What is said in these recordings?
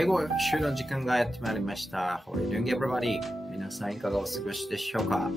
英語学習の時間がやってまいりました。How are you doing everybody? 皆さんいかがお過ごしでしょうか？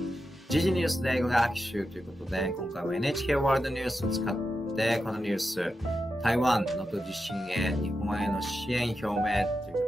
時事ニュースで英語学習ということで、今回は NHK ワールドニュースを使って、このニュース、台湾の都地震へ日本への支援表明という、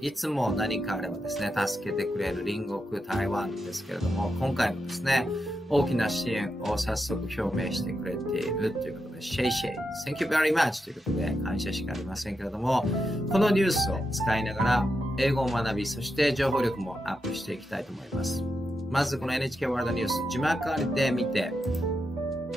いつも何かあればですね、助けてくれる隣国台湾ですけれども、今回もですね、大きな支援を早速表明してくれているということで、シェイシェイ、Thank you very much ということで、感謝しかありませんけれども、このニュースを使いながら、英語を学び、そして情報力もアップしていきたいと思います。まずこの NHK ワールドニュース、字幕ありで見て、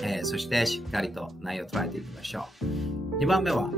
えー、そしてしっかりと内容を捉えていきましょう。2番目は、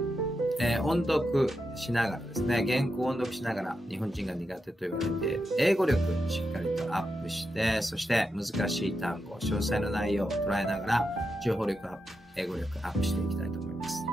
えー、音読しながらですね、原稿音読しながら日本人が苦手と言われている英語力しっかりとアップして、そして難しい単語、詳細の内容を捉えながら情報力アップ、英語力アップしていきたいと思います。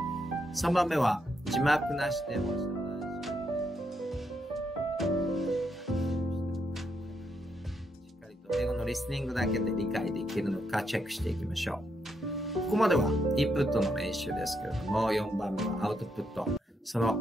3番目は字幕なしでもしっかりと英語のリスニングだけで理解できるのかチェックしていきましょう。ここまではインプットの練習ですけれども、4番目はアウトプット。その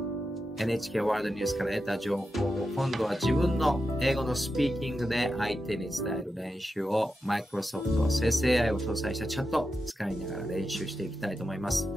NHK ワールドニュースから得た情報を今度は自分の英語のスピーキングで相手に伝える練習を Microsoft 生成 AI を搭載したチャットを使いながら練習していきたいと思います。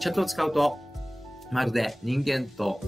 チャットを使うとまるで人間と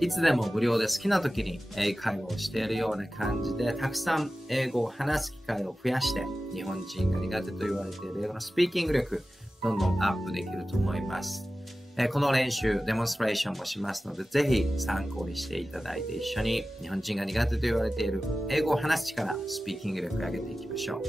いつでも無料で好きな時に英会話をしているような感じで、たくさん英語を話す機会を増やして、日本人が苦手と言われている英語のスピーキング力、どんどんアップできると思います。えこの練習、デモンストレーションもしますので、ぜひ参考にしていただいて、一緒に日本人が苦手と言われている英語を話す力、スピーキング力を上げていきましょう。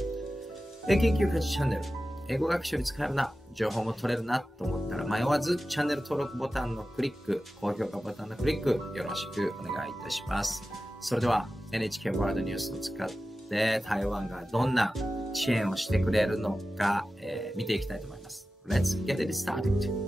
英研究家チャンネル、英語学習に使えるな、情報も取れるなと思ったら迷わずチャンネル登録ボタンのクリック、高評価ボタンのクリックよろしくお願いいたします。それでは NHK ワールドニュースを使って台湾がどんな支援をしてくれるのか、えー、見ていきたいと思います。Let's get it started!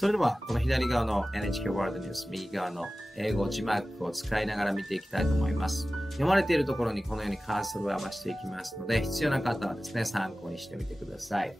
それでは、この左側の NHK ワールドニュース、右側の英語字幕を使いながら見ていきたいと思います。読まれているところにこのようにカーソルを合わせていきますので、必要な方はですね、参考にしてみてください。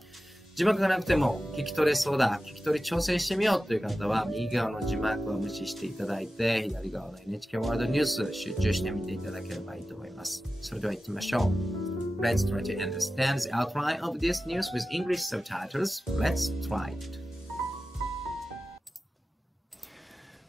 字幕がなくても聞き取れそうだ、聞き取り挑戦してみようという方は、右側の字幕を無視していただいて、左側の NHK ワールドニュース集中してみていただければいいと思います。それでは行ってみましょう。Let's try to understand the outline of this news with English subtitles. Let's try it.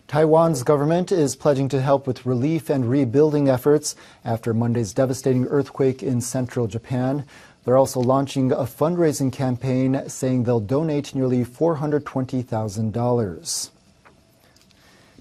Taiwan's government is pledging to help with relief and rebuilding efforts after Monday's devastating earthquake in central Japan. They're also launching a fundraising campaign saying they'll donate nearly $420,000.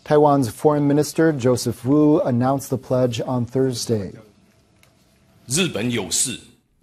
Taiwan's Foreign Minister Joseph Wu announced the pledge on Thursday.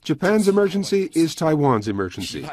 Japan's emergency is Taiwan's emergency.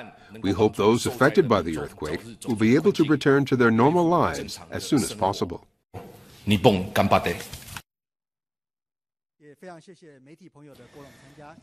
We hope those affected by the earthquake will be able to return to their normal lives as soon as possible.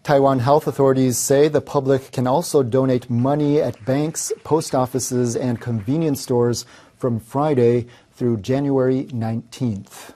Taiwan health authorities say the public can also donate money at banks, post offices, and convenience stores from Friday through January 19th.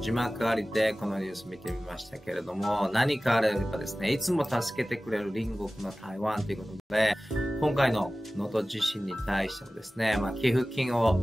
字幕ありでこのニュース見てみましたけれども、何かあればですね、いつも助けてくれる隣国の台湾ということで、今回の能登地震に対してもですね、まあ、寄付金を、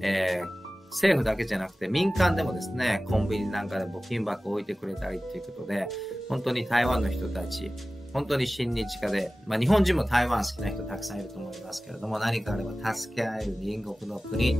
えー、政府だけじゃなくて民間でもですね、コンビニなんかで募金箱を置いてくれたりということで、本当に台湾の人たち、本当に親日家で、まあ、日本人も台湾好きな人たくさんいると思いますけれども、何かあれば助け合える隣国の国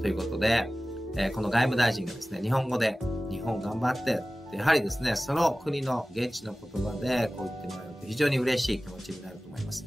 ということで、えー、この外務大臣がですね、日本語で、日本頑張って、やはりですね、その国の現地の言葉でこう言ってもらえると非常に嬉しい気持ちになると思います。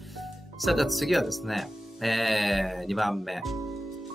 さて次はですね、えー、2番目。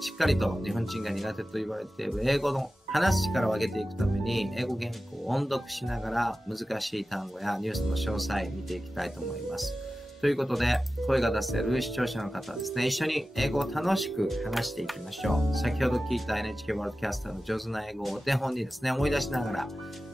しっかりと日本人が苦手と言われている英語の話す力を上げていくために、英語原稿を音読しながら難しい単語やニュースの詳細見ていきたいと思います。ということで、声が出せる視聴者の方ですね、一緒に英語を楽しく話していきましょう。先ほど聞いた NHK ワールドキャスターの上手な英語をお手本にですね、思い出しながら、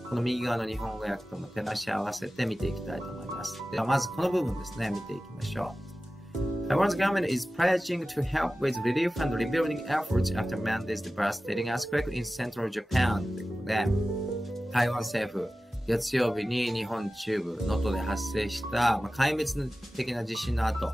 この右側の日本語訳とも照らし合わせて見ていきたいと思います。では、まずこの部分ですね、見ていきましょう。Taiwan's government is pledging to help with relief and rebuilding efforts after Monday's devastating earthquake in central Japan ということで、台湾政府、月曜日に日本中部、能登で発生した、まあ、壊滅的な地震の後、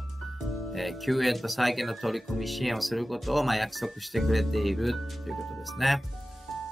えー、救援と再建の取り組み支援をすることを、まあ、約束してくれているということですね。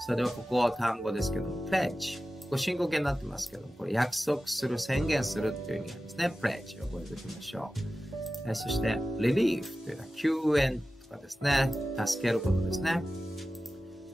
それではここは単語ですけども、pledge。これ進行形になってますけど、これ約束する、宣言するという意味なんですね。pledge 覚えておきましょう。えー、そして、relief というのは救援とかですね。助けることですね。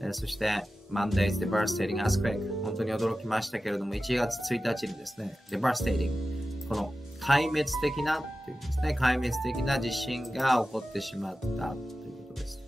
えー、そして、Monday's devastating earthquake 本当に驚きましたけれども1月1日にですね devastating この壊滅的なというですね壊滅的な地震が起こってしまったということです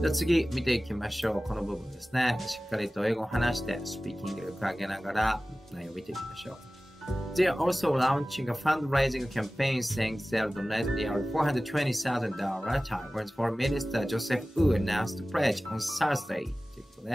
では次見ていきましょうこの部分ですねしっかりと英語を話してスピーキング力上げながら内容を見ていきましょう They are also launching a fundraising campaign saying they'll donate nearly $420,000 Taiwan's Foreign Minister Joseph Wu announced the pledge on Thursday こと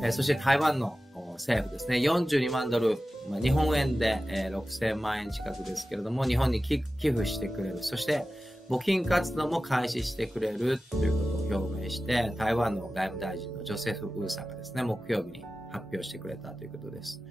で、えー、そして台湾の政府ですね、42万ドル、まあ、日本円で、えー、6000万円近くですけれども、日本に寄付してくれる。そして、募金活動も開始してくれるということを表明して、台湾の外務大臣のジョセフ・ウーさんがですね、木曜日に発表してくれたということです。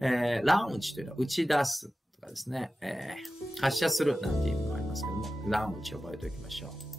えー、ラウンジというのは打ち出すとかですね、えー、発射するなんていう意味もありますけども、ラウンジを覚えておきましょう。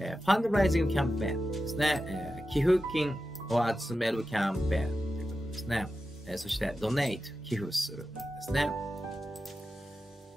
え、ファンドライジングキャンペーンですね、え寄付金を集めるキャンペーンということですね。え、そして、donate、寄付するですね。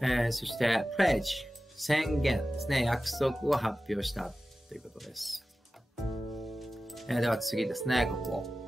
え、そして、pledge、宣言ですね。約束を発表したということです。え、では次ですね、ここ。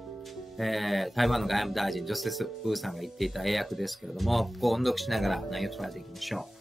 えー、台湾の外務大臣、ジョセス・ウーさんが言っていた英訳ですけれども、ここを音読しながら内容を捉えていきましょう。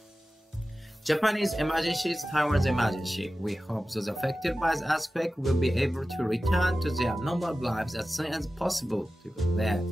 Japanese emergency is Taiwan's emergency. We hope those affected by the earthquake will be able to return to their normal lives as soon as possible ということで、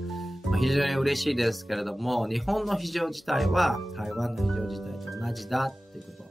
まあ、非常に嬉しいですけれども、日本の非常事態は台湾の非常事態と同じだということ。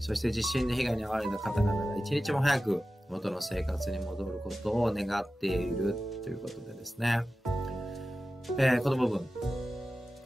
そして地震で被害に遭われた方々が一日も早く元の生活に戻ることを願っているということでですね。えー、この部分、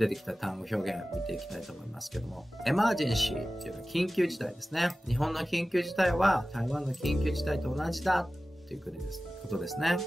出てきた単語表現を見ていきたいと思いますけども、エマージェンシーっていうのは緊急事態ですね。日本の緊急事態は台湾の緊急事態と同じだっていう国ですことですね。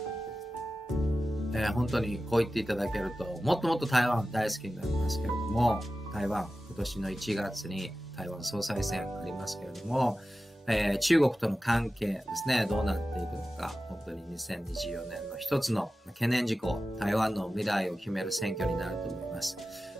えー、本当にこう言っていただけると、もっともっと台湾大好きになりますけれども、台湾、今年の1月に台湾総裁選ありますけれども、えー、中国との関係ですね、どうなっていくのか、本当に2024年の一つの懸念事項、台湾の未来を決める選挙になると思います。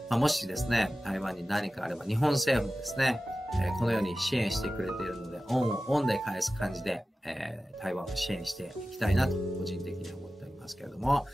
まあ、もしですね、台湾に何かあれば、日本政府もですね、えー、このように支援してくれているので、恩を恩で返す感じで、えー、台湾を支援していきたいなと、個人的に思っておりますけれども、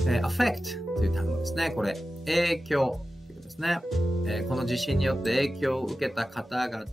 えー、affect という単語ですね。これ、影響ということですね。えー、この地震によって影響を受けた方々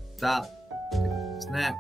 ですね。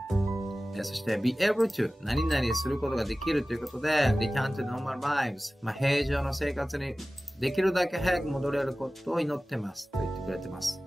そして、be able to 何々することができるということで、return to normal lives まあ、平常の生活にできるだけ早く戻れることを祈ってますと言ってくれてます。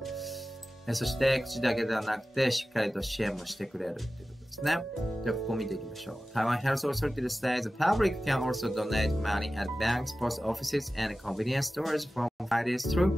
そして、口だけではなくて、しっかりと支援もしてくれるということですね。では、ここ見ていきましょう。台湾 Health Authority says the public can also donate money at banks, post offices, and convenience stores from Fridays through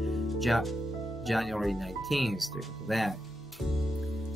January 19th ということで、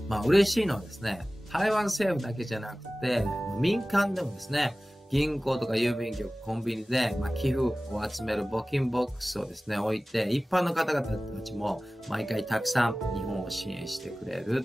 まあ嬉しいのはですね、台湾政府だけじゃなくて、民間でもですね、銀行とか郵便局、コンビニで、まあ、寄付を集める募金ボックスをですね、置いて、一般の方々たちも毎回たくさん日本を支援してくれるというこ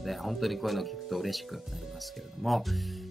とで、本当にこういうのを聞くと嬉しくなりますけれども、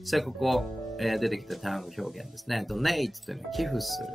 それここ、えー、出てきた単語表現ですね、donate というのは寄付する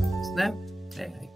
ですね。えー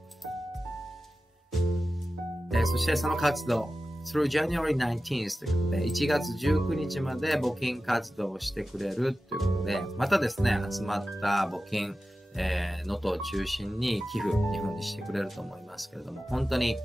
えー、そしてその活動、through January 19th ということで、1月19日まで募金活動をしてくれるということで、またですね、集まった募金、えー、能登を中心に寄付、日本にしてくれると思いますけれども、本当に、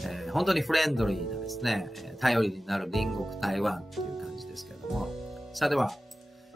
えー、本当にフレンドリーなですね、頼りになる隣国台湾という感じですけれども、さあでは、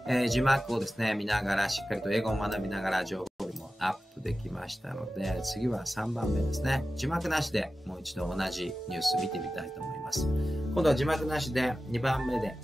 えー、字幕をですね、見ながら、しっかりと英語を学びながら情報アップできましたので、次は3番目ですね。字幕なしでもう一度同じニュース見てみたいと思います。今度は字幕なしで2番目で、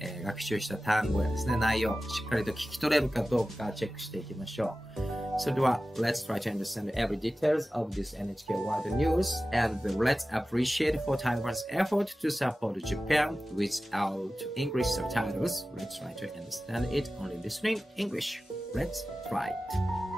えー、学習した単語やですね、内容、しっかりと聞き取れるかどうかチェックしていきましょう。それでは、let's try to understand every details of this NHK World News and let's appreciate for Taiwan's effort to support Japan without English subtitles. Let's try to understand it only listening English. Let's try it.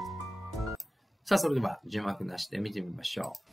さあ、それでは字幕なしで見てみましょう。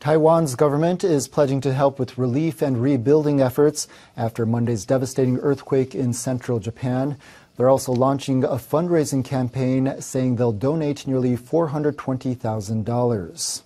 Taiwan's government is pledging to help with relief and rebuilding efforts after Monday's devastating earthquake in central Japan. They're also launching a fundraising campaign saying they'll donate nearly $420,000.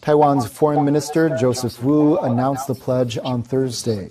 Taiwan's Foreign Minister Joseph Wu announced the pledge on Thursday.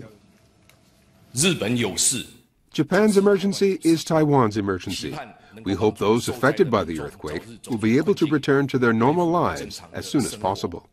Japan's emergency is Taiwan's emergency. We hope those affected by the earthquake will be able to return to their normal lives as soon as possible.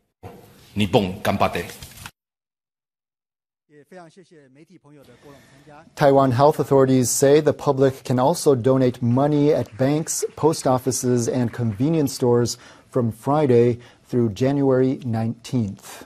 Taiwan health authorities say the public can also donate money at banks, post offices, and convenience stores from Friday through January 19th.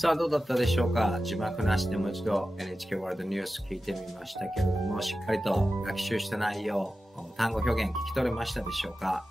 さあどうだったでしょうか？字幕なしでもう一度 NHK ワールドニュース聞いてみましたけれどもしっかりと学習した内容単語表現聞き取れましたでしょうか、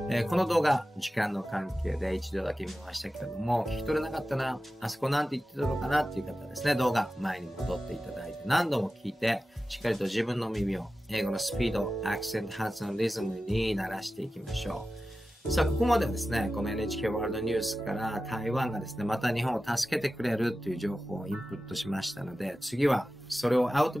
えー、この動画時間の関係で一度だけ見ましたけれども聞き取れなかったなあそこなんて言ってたのかなっていう方ですね。動画前に戻っていただいて何度も聞いてしっかりと自分の耳を英語のスピードアクセント発音リズムに慣らしていきましょう。さあ、ここまでですね、この NHK ワールドニュースから台湾がですね、また日本を助けてくれるという情報をインプットしましたので、次はそれをアウト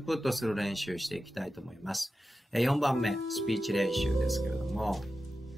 プットする練習していきたいと思います。4番目、スピーチ練習ですけれども、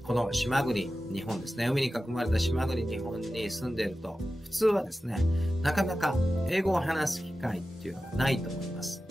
この島国、日本ですね、海に囲まれた島国日本に住んでいると、普通はですね、なかなか英語を話す機会っていうのがないと思います。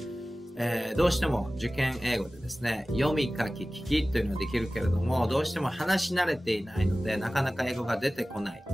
えー、どうしても受験英語でですね、読み書き聞きというのはできるけれども、どうしても話し慣れていないので、なかなか英語が出てこない、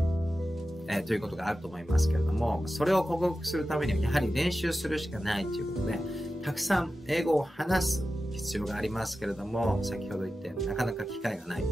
えー、ということがあると思いますけれども、それを克服するためにはやはり練習するしかないということで、たくさん英語を話す必要がありますけれども、先ほど言ってなかなか機会がない。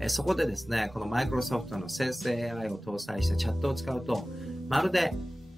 えー、そこでですね、このマイクロソフトの生成 AI を搭載したチャットを使うと、まるで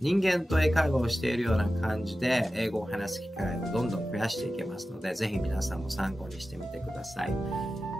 人間と英会話をしているような感じで英語を話す機会をどんどん増やしていけますので、ぜひ皆さんも参考にしてみてください。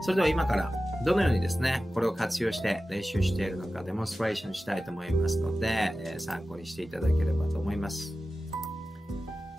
それでは今からどのようにですね、これを活用して練習しているのかデモンストレーションしたいと思いますので、えー、参考にしていただければと思います。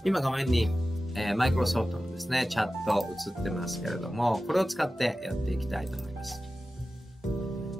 今画面に、えー、マイクロソフトのですね、チャット映ってますけれども、これを使ってやっていきたいと思います。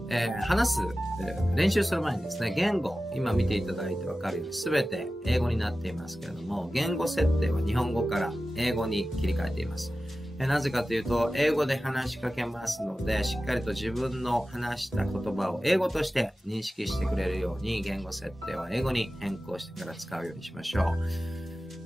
えー、話す、えー、練習する前にですね、言語、今見ていただいてわかるように全て英語になっていますけれども、言語設定は日本語から英語に切り替えています。えー、なぜかというと、英語で話しかけますので、しっかりと自分の話した言葉を英語として認識してくれるように、言語設定は英語に変更してから使うようにしましょう。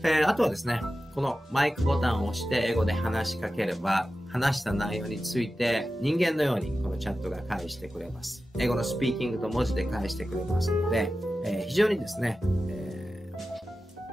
えー、あとはですね、このマイクボタンを押して英語で話しかければ、話した内容について人間のようにこのチャットが返してくれます。英語のスピーキングと文字で返してくれますので、えー、非常にですね、え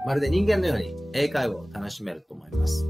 ー、まるで人間のように英会話を楽しめると思います。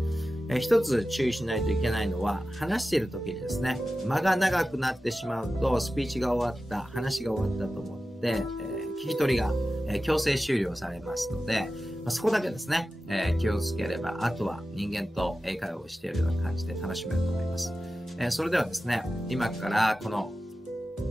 えー、一つ注意しないといけないのは、話している時にですね、間が長くなってしまうと、スピーチが終わった、話が終わったと思って、え聞き取りが、え強制終了されますので、まあ、そこだけですね、えー、気をつければ、あとは人間と英会話をしているような感じで楽しめると思います。えー、それではですね、今からこの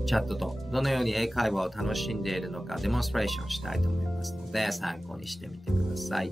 チャットとどのように英会話を楽しんでいるのかデモンストレーションしたいと思いますので、参考にしてみてください。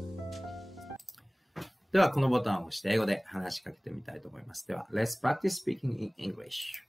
では、このボタンを押して英語で話しかけてみたいと思います。では、Let's practice speaking in English.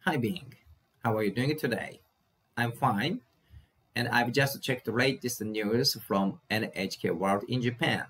Hi, Bing. How are you doing today? I'm fine. And I've just checked the latest news from NHK World in Japan.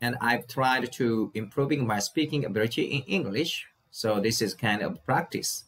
And I've tried to improving my speaking ability in English, so this is kind of practice.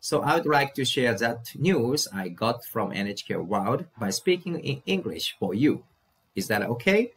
So I would like to share that news I got from NHK World by speaking in English for you. Is that okay?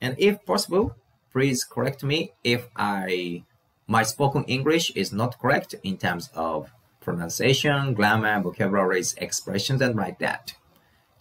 And if possible, please correct me if I my spoken English is not correct in terms of pronunciation, grammar, vocabularies, expressions, and like that.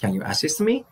Can you assist me?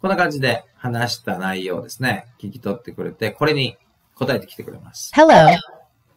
こんな感じで話した内容ですね。聞き取ってくれて、これに答えてきてくれます。Hello.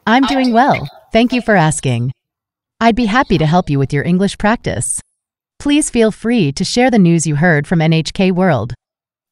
I'm doing well. Thank you for asking. I'd be happy to help you with your English practice. Please feel free to share the news you heard from NHK World.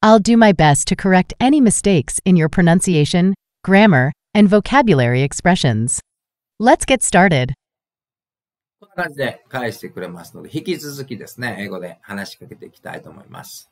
I'll do my best to correct any mistakes in your pronunciation, grammar, and vocabulary expressions. Let's get started. こんな感じで返してくれますので、引き続きですね、英語で話しかけていきたいと思います。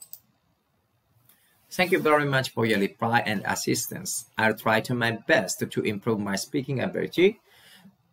Thank you very much for your reply and assistance. I'll try to my best to improve my speaking ability.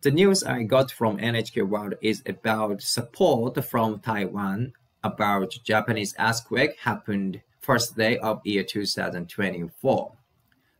The news I got from NHK World is about support from Taiwan about Japanese earthquake happened first day of year 2024.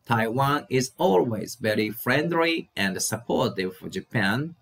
Taiwan is always very friendly and supportive for Japan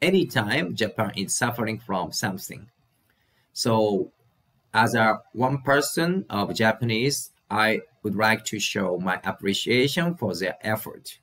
anytime Japan is suffering from something. So as a one person of Japanese, I would like to show my appreciation for their effort.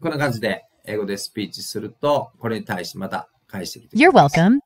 こんな感じで英語でスピーチすると、これに対してまた返してきて You're welcome.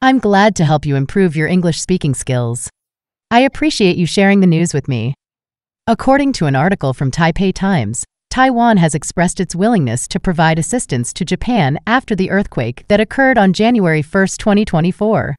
I'm glad to help you improve your English speaking skills. I appreciate you sharing the news with me. According to an article from Taipei Times, Taiwan has expressed its willingness to provide assistance to Japan after the earthquake that occurred on January 1, 2024.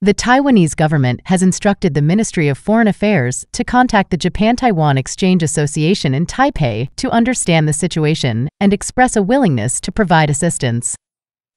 The Taiwanese government has instructed the Ministry of Foreign Affairs to contact the Japan Taiwan Exchange Association in Taipei to understand the situation and express a willingness to provide assistance.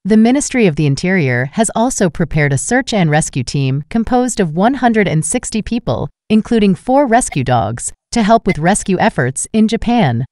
The Ministry of the Interior has also prepared a search and rescue team composed of 160 people, including four rescue dogs, to help with rescue efforts in Japan.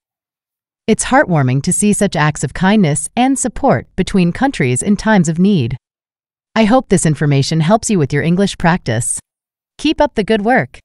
It's heartwarming to see such acts of kindness and support between countries in times of need. I hope this information helps you with your English practice. Keep up the good work.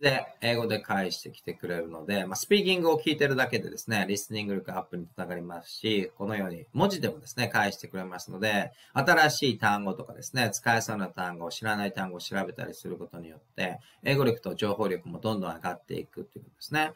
で英語で返してきてくれるので、まあ、スピーキングを聞いてるだけでですね、リスニング力アップにつながりますし、このように文字でもですね、返してくれますので、新しい単語とかですね、使えそうな単語、知らない単語を調べたりすることによって、英語力と情報力もどんどん上がっていくということですね。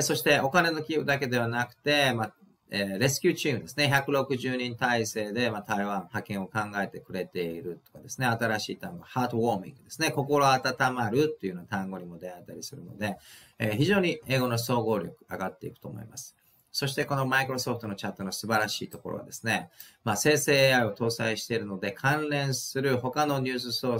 そしてお金の寄付だけではなくて、まあえー、レスキューチームですね、160人体制で、まあ、台湾派遣を考えてくれているとかですね、新しい単語、 heartwarming ですね、心温まるっていうような単語にも出会ったりするので、えー、非常に英語の総合力上がっていくと思います。そしてこのマイクロソフトのチャットの素晴らしいところはですね、まあ、生成 AI を搭載しているので関連する他のニュースソー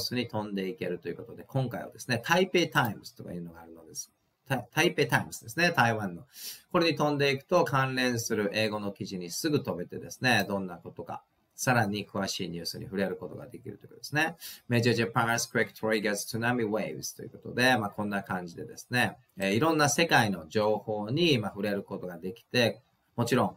スに飛んでいけるということで、今回はですね、台北タイムズとかいうのがあるのです。台北タイムズですね、台湾の。これに飛んでいくと関連する英語の記事にすぐ飛べてですね、どんなことか、さらに詳しいニュースに触れることができるということですね。Major Japan's quake triggers tsunami waves ということで、まあ、こんな感じでですね、えー、いろんな世界の情報に、まあ、触れることができて、もちろん、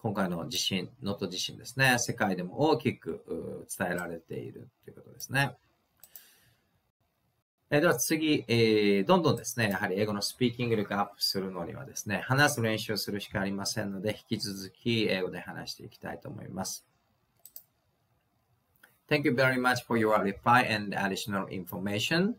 今回の地震、能登地震ですね、世界でも大きく伝えられているということですね。えでは次、えー、どんどんですね、やはり英語のスピーキング力アップするのにはですね、話す練習をするしかありませんので、引き続き英語で話していきたいと思います。Thank you very much for your reply and additional information.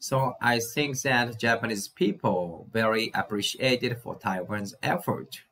So I think that Japanese people very appreciated for Taiwan's effort.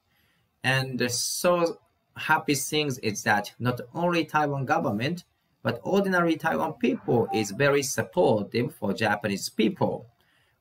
And so happy things is that not only Taiwan government, But ordinary Taiwan people is very supportive for Japanese people.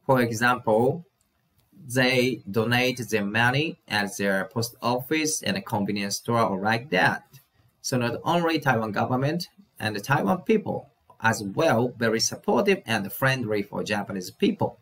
For example, they donate their money at their post office and a convenience store or like that. So not only Taiwan government and the Taiwan people as well very supportive and friendly for Japanese people.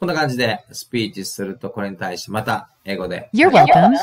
こんな感じでスピーチするとこれに対してまた英語で。You're welcome.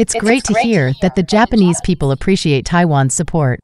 It's, it's great, great to hear that the Japanese people appreciate Taiwan's support.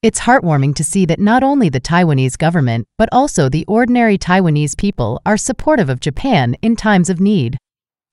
It's heartwarming to see that not only the Taiwanese government, but also the ordinary Taiwanese people are supportive of Japan in times of need.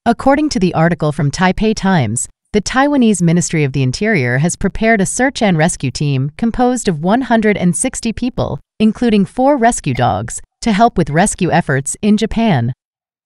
According to the article from Taipei Times, the Taiwanese Ministry of the Interior has prepared a search and rescue team composed of 160 people, including four rescue dogs, to help with rescue efforts in Japan.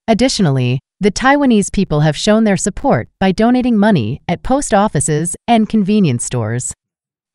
Additionally, the Taiwanese people have shown their support by donating money at post offices and convenience stores.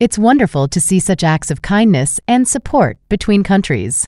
It's wonderful to see such acts of kindness and support between countries.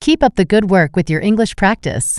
Keep up the good work with your English practice.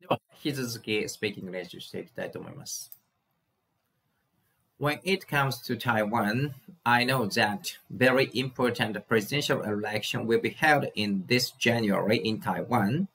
では、引き続きスピーキング練習していきたいと思います。When it comes to Taiwan, I know that very important presidential election will be held in this January in Taiwan.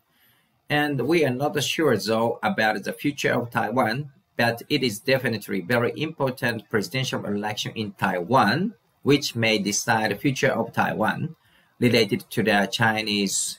And we are not sure though about the future of Taiwan, but it is definitely very important presidential election in Taiwan, which may decide the future of Taiwan related to the Chinese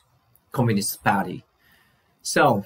Communist Party. So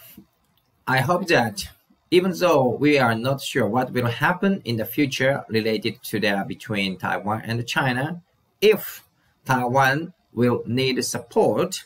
I hope that even though we are not sure what will happen in the future related to the between Taiwan and China, if Taiwan will need support,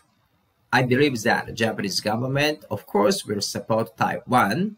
I believe that the Japanese government, of course, will support Taiwan.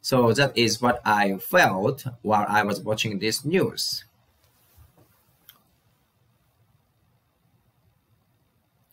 So that is what I felt while I was watching this news.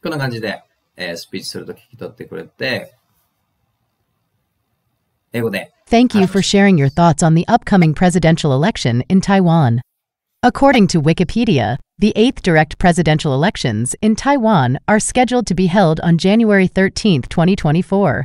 こんな感じで、えー、スピーチすると聞き取ってくれて、英語で。Thank you for sharing your thoughts on the upcoming presidential election in Taiwan. According to Wikipedia, the eighth direct presidential elections in Taiwan are scheduled to be held on January 13, 2024.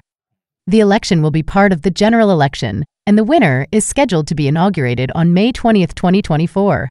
The election will be part of the general election, and the winner is scheduled to be inaugurated on May 20, 2024.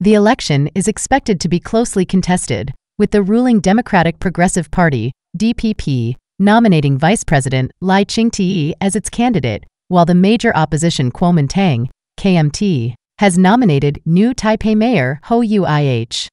The election is expected to be closely contested, with the ruling Democratic Progressive Party, DPP, nominating Vice President Lai Ching-te as its candidate, while the major opposition Kuomintang, KMT, has nominated new Taipei Mayor Ho Yu-ih.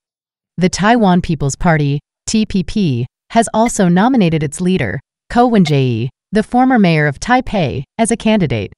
The Taiwan People's Party, TPP, has also nominated its leader, Ko Wen-je, the former mayor of Taipei, as a candidate.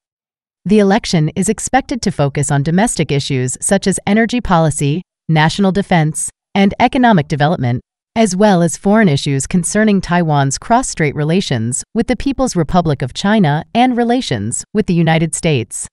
The election is expected to focus on domestic issues such as energy policy, national defense, and economic development, as well as foreign issues concerning Taiwan's cross-strait relations with the People's Republic of China and relations with the United States.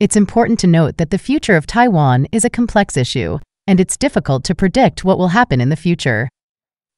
It's important to note that the future of Taiwan is a complex issue, and it's difficult to predict what will happen in the future.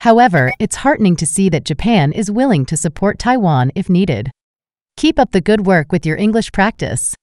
However, it's heartening to see that Japan is willing to support Taiwan if needed. Keep up the good work with your English practice.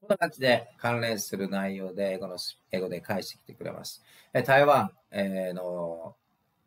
こんな感じで関連する内容で英語の英語で返してきてくれます。台湾、えー、の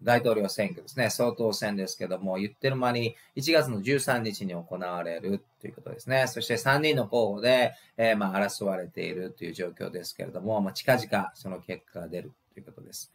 大統領選挙ですね、総統選ですけども、言ってる間に1月の13日に行われるということですね。そして3人の候補で、えー、まあ、争われているという状況ですけれども、まあ、近々その結果が出るということです。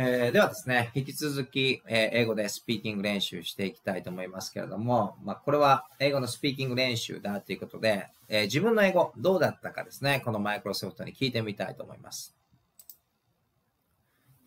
えー、ではですね、引き続き、えー、英語でスピーキング練習していきたいと思いますけれども、まあ、これは英語のスピーキング練習だということで、え、自分の英語どうだったかですね、このマイクロソフトに聞いてみたいと思います。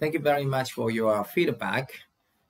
Thank you very much for your feedback.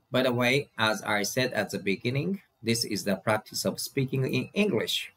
By the way, as I said at the beginning, this is the practice of speaking in English.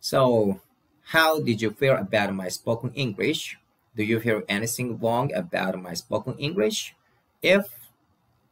So, how did you feel about my spoken English? Do you hear anything wrong about my spoken English? If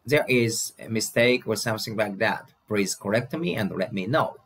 there is a mistake or something like that, please correct me and let me know.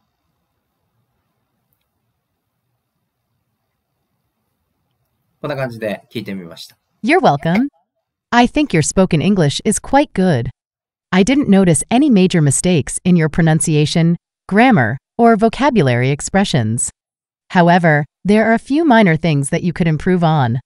You're welcome. I think your spoken English is quite good. I didn't notice any major mistakes in your pronunciation, grammar, or vocabulary expressions. However, there are a few minor things that you could improve on.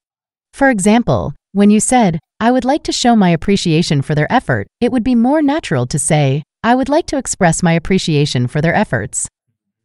For example, when you said, I would like to show my appreciation for their effort, it would be more natural to say, I would like to express my appreciation for their efforts.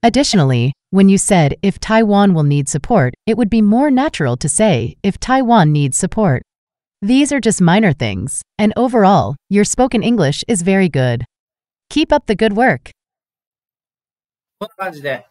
Additionally, when you said, if Taiwan will need support, it would be more natural to say, if Taiwan needs support. These are just minor things, and overall, your spoken English is very good. Keep up the good work. こんな感じで、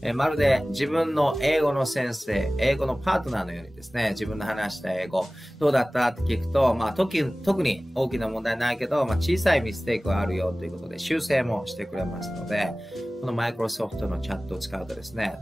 えまるで自分の英語の先生、英語のパートナーのようにですね、自分の話した英語、どうだったって聞くと、まあ、特に大きな問題ないけど、まあ、小さいミステイクはあるよということで修正もしてくれますので、このマイクロソフトのチャットを使うとですね、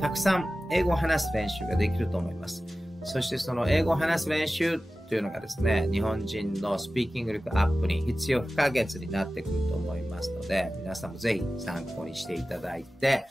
たくさん英語を話す練習ができると思います。 そしてその英語を話す練習というのがですね、日本人のスピーキング力アップに必要不可欠になってくると思いますので、皆さんもぜひ参考にしていただいて、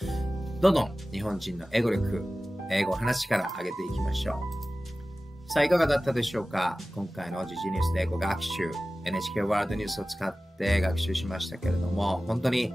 どんどん日本人の英語力、英語話から上げていきましょう。さあ、いかがだったでしょうか？今回の時事ニュースで英語学習、NHK ワールドニュースを使って学習しましたけれども、本当に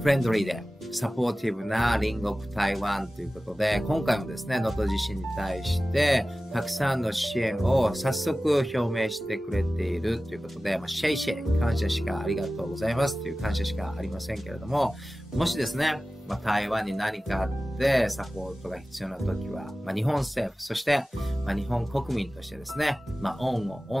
フレンドリーでサポーティブな隣国台湾ということで、今回もですね、能登地震に対してたくさんの支援を早速表明してくれているということで、まあ、シェイシェイ、感謝しかありがとうございますという感謝しかありませんけれども、もしですね、まあ、台湾に何かあってサポートが必要な時は、まあ、日本政府、そして、ま、日本国民としてですね、まあ、オンをオ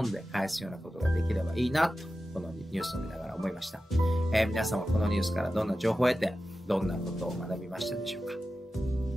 ンで返すようなことができればいいなとこのニュースを見ながら思いました。えー、皆さんはこのニュースからどんな情報を得て、どんなことを学びましたでしょうか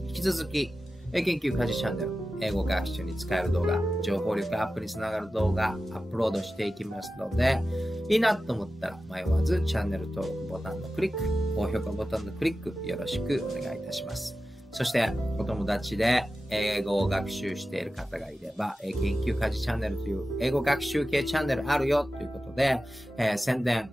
引き続き、研究家事チャンネル、英語学習に使える動画、情報力アップにつながる動画、アップロードしていきますので、いいなと思ったら迷わずチャンネル登録ボタンのクリック、高評価ボタンのクリックよろしくお願いいたします。そして、お友達で英語を学習している方がいれば、研究家事チャンネルという英語学習系チャンネルあるよということで、えー、宣伝、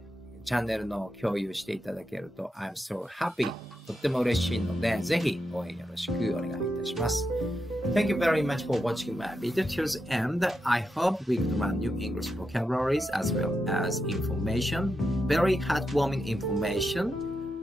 チャンネルの共有していただけると I'm so happy とっても嬉しいのでぜひ応援よろしくお願いいたします Thank you very much for watching my video till the end I hope we could learn new English vocabularies as well as information very heartwarming information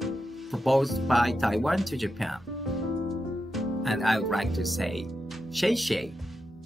proposed by Taiwan to Japan and I would like to say Shay Shay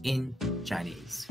in Chinese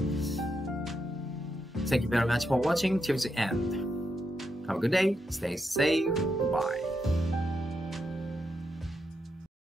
Thank you very much for watching till the end. Have a good day. Stay safe. Bye.